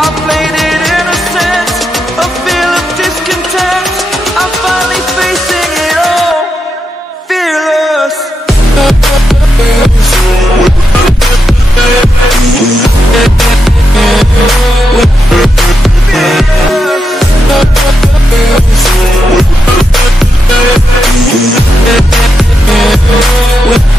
I'll play